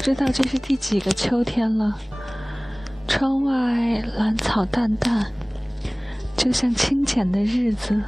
不知道这是第几个秋天了。窗外兰草淡淡，就像清浅的日子，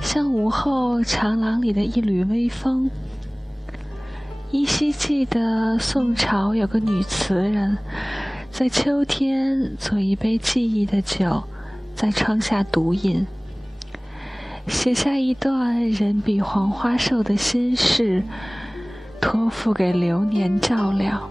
像午后长廊里的一缕微风。依稀记得宋朝有个女词人，在秋天做一杯记忆的酒，在窗下独饮，写下一段人比黄花瘦的心事，托付给流年照料。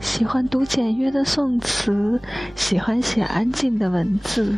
喜欢读简约的宋词，喜欢写安静的文字。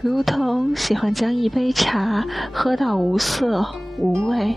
如同喜欢将一杯茶喝到无色无味，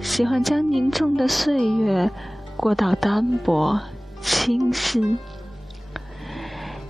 喜欢将凝重的岁月过到单薄清新。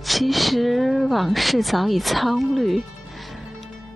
其实往事早已苍绿，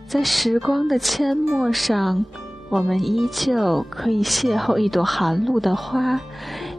在时光的阡陌上，我们依旧可以邂逅一朵寒露的花，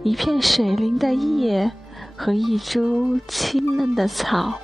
一片水灵的叶和一株清嫩的草。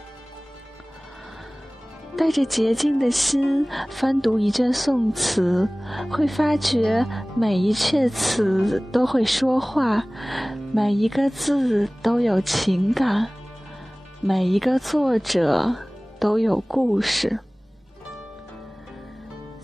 带着洁净的心翻读一卷宋词，会发觉每一阙词都会说话，每一个字都有情感，每一个作者都有故事。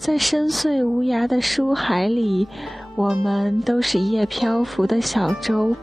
在深邃无涯的书海里，我们都是一叶漂浮的小舟，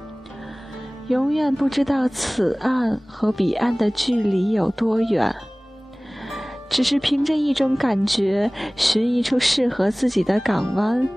永远不知道此岸和彼岸的距离有多远。只是凭着一种感觉，寻一处适合自己的港湾，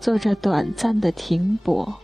做着短暂的停泊。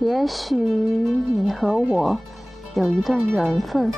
也许你和我有一段缘分，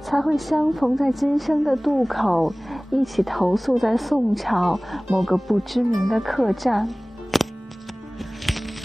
才会相逢在今生的渡口，一起投宿在宋朝某个不知名的客栈。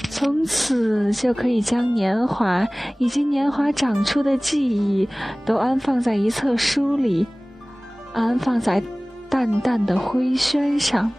从此就可以将年华以及年华长出的记忆都安放在一册书里，安放在淡淡的灰轩上。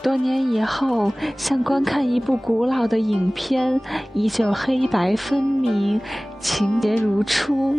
多年以后，像观看一部古老的影片，依旧黑白分明，情节如初。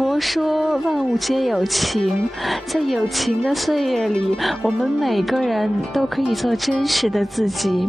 佛说万物皆有情，在有情的岁月里，我们每个人都可以做真实的自己。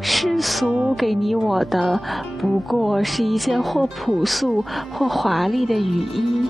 世俗给你我的，不过是一件或朴素或华丽的雨衣。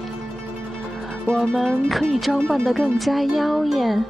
我们可以装扮得更加妖艳，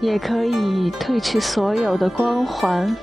也可以褪去所有的光环。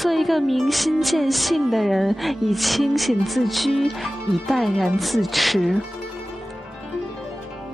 做一个明心见性的人，以清醒自居，以淡然自持，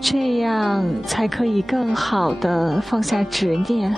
这样才可以更好的放下执念，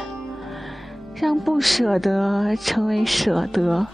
让不舍得成为舍得，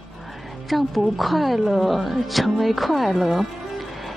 让不快乐成为快乐，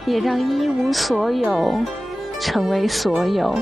也让一无所有成为所有。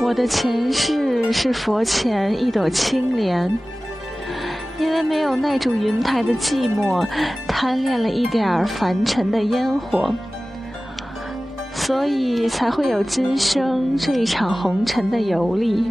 我的前世是佛前一朵青莲，因为没有耐住云台的寂寞，贪恋了一点凡尘的烟火，所以才会有今生这一场红尘的游历。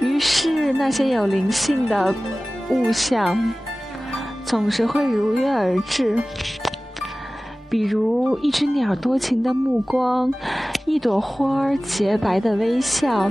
于是那些有灵性的物象，总是会如约而至。比如一只鸟多情的目光，一朵花洁白的微笑，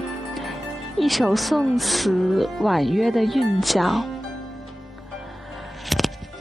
一首宋词婉约的韵脚，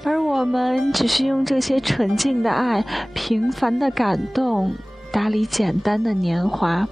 而我们只是用这些纯净的爱、平凡的感动，打理简单的年华。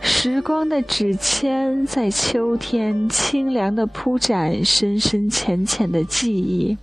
时光的纸签在秋天清凉的铺展深深浅浅的记忆。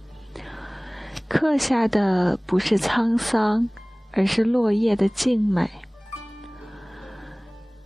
刻下的不是沧桑，而是落叶的静美。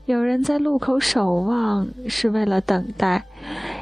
有人在路口守望，是为了等待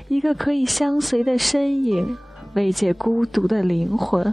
一个可以相随的身影，慰藉孤独的灵魂。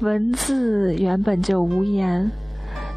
文字原本就无言，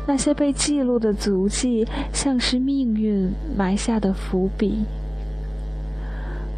那些被记录的足迹，像是命运埋下的伏笔。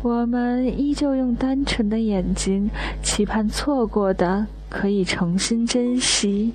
我们依旧用单纯的眼睛，期盼错过的可以重新珍惜。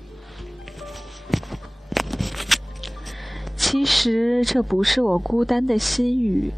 其实这不是我孤单的心语，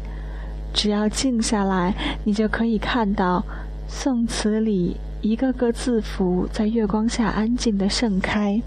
只要静下来，你就可以看到宋词里一个个字符在月光下安静的盛开，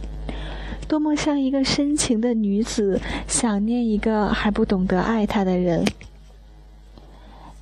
多么像一个深情的女子想念一个还不懂得爱她的人，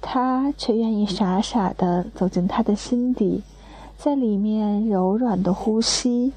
他却愿意傻傻的走进他的心底，在里面柔软的呼吸。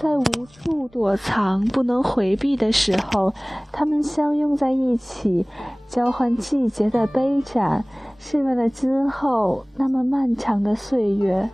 在无处躲藏、不能回避的时候，他们相拥在一起，交换季节的杯盏，是为了今后那么漫长的岁月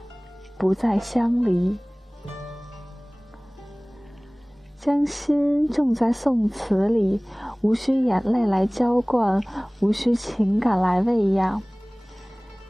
不再相离。将心种在宋词里，无需眼泪来浇灌，无需情感来喂养。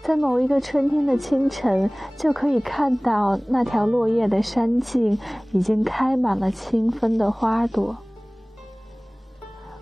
在某一个春天的清晨，就可以看到那条落叶的山径已经开满了清芬的花朵。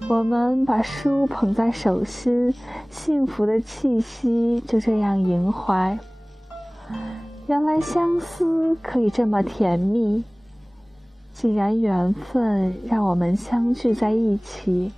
我们把书捧在手心，幸福的气息就这样萦怀。原来相思可以这么甜蜜。既然缘分让我们相聚在一起，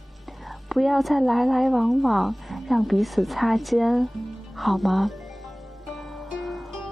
不要再来来往往，让彼此擦肩。好吗？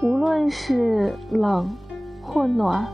无论是冷或暖，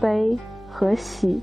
悲和喜，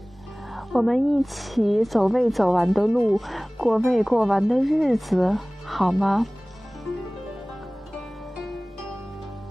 我们一起走未走完的路，过未过完的日子，好吗？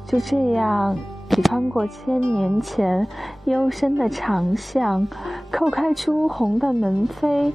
就这样，穿过千年前幽深的长巷，叩开朱红的门扉，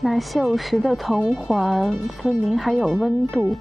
那锈蚀的铜环，分明还有温度。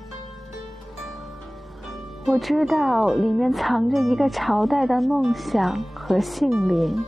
我知道里面藏着一个朝代的梦想和杏林，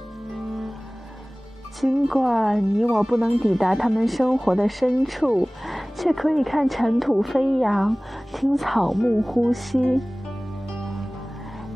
尽管你我不能抵达他们生活的深处，却可以看尘土飞扬，听草木呼吸，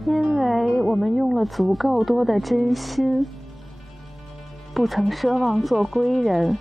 因为我们用了足够多的真心，不曾奢望做归人。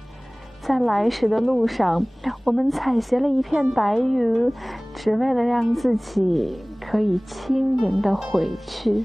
在来时的路上，我们采撷了一片白云，只为了让自己可以轻盈的回去。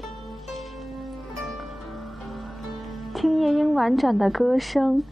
听夜莺婉转的歌声，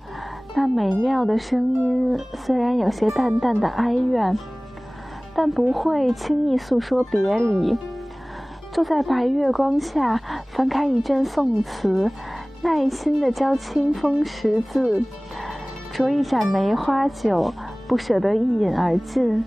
那美妙的声音虽然有些淡淡的哀怨，但不会轻易诉说别离。坐在白月光下，翻开一卷宋词，耐心的教清风识字。酌一盏梅花酒，不舍得一饮而尽，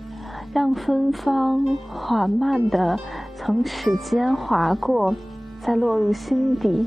让芬芳缓慢地从齿间划过，再落入心底。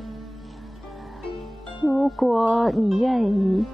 如果你愿意，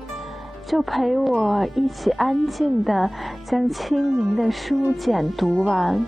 就陪我一起安静地将清明的书简读完。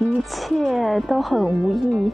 一切都很无意。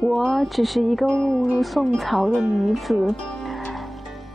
我只是一个误入宋朝的女子，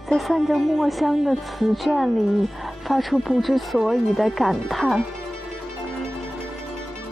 在散着墨香的词卷里发出不知所以的感叹。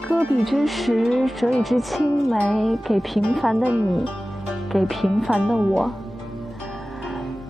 搁笔之时，折一支青梅给平凡的你，给平凡的我。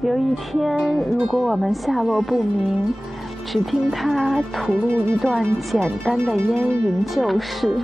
有一天，如果我们下落不明，只听他吐露一段简单的烟云旧事。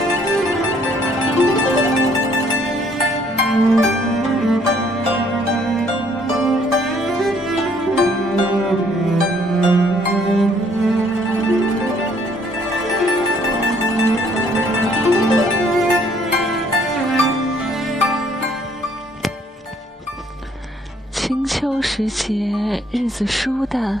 时节，日子疏淡，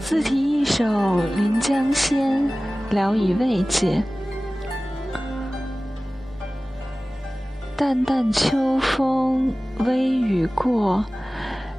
自题一首《临江仙》，聊以慰藉。淡淡秋风，微雨过，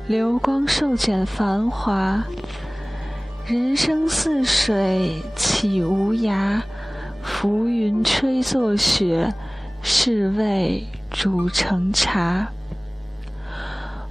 流光瘦减繁华。人生似水，岂无涯？浮云吹作雪，是为煮成茶。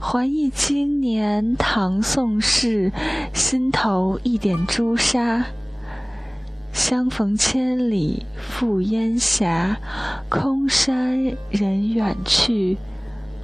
还忆今年唐宋事，心头一点朱砂。相逢千里赴烟霞，空山人远去，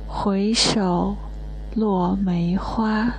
回首落梅花。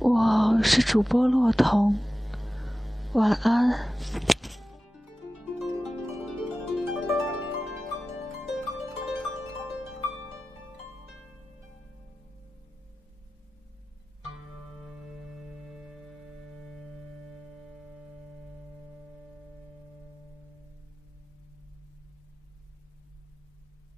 我是主播洛彤，晚安。